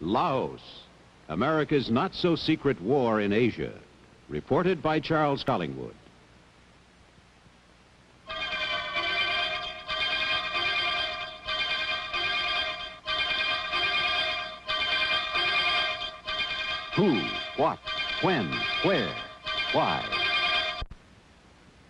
Laos, America's not-so-secret war in Asia. Reported by Charles Collingwood. Who, what, when, where, why?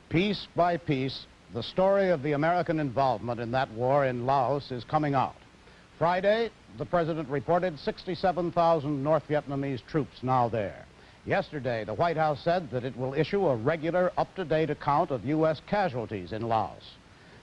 Piece by piece, the story of the American involvement in that war in Laos is coming out. Friday, the president reported 67,000 North Vietnamese troops now there. Yesterday, the White House said that it will issue a regular, up-to-date account of U.S. casualties in Laos.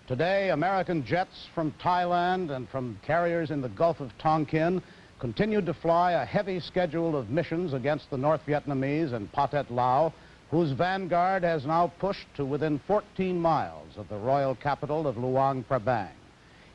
Today, American jets from Thailand and from carriers in the Gulf of Tonkin continued to fly a heavy schedule of missions against the North Vietnamese and Pathet Lao, whose vanguard has now pushed to within 14 miles of the royal capital of Luang Prabang.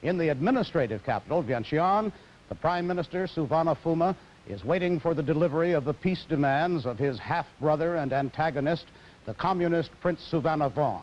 In the administrative capital, Vientiane, the Prime Minister, Souvanna Phouma, is waiting for the delivery of the peace demands of his half-brother and antagonist, the communist Prince Souphanouvong.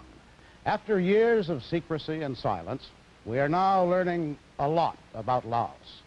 After years of secrecy and silence, we are now learning a lot about Laos.